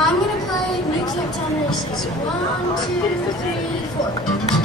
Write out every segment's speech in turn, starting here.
I'm gonna play New Camptown Races. One, two, three, four.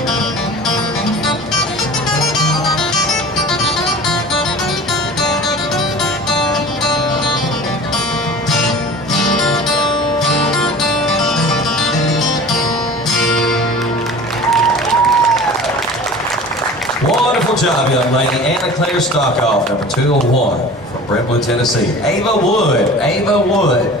Job, young lady. Anna Claire Stockhoff, number 201 from Brentwood, Tennessee. Ava Wood. Ava Wood.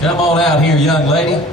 Come on out here, young lady.